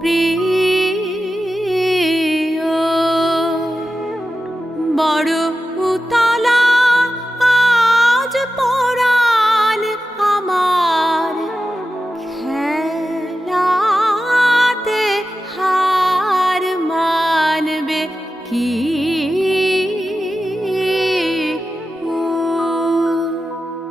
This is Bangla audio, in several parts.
প্রিয়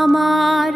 আমার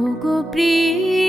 ওগো প্রিয়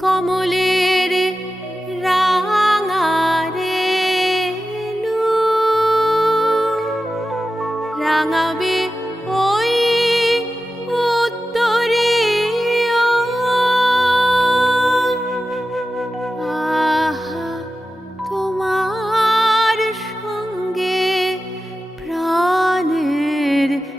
কমলের রাঙারে রাঙাবে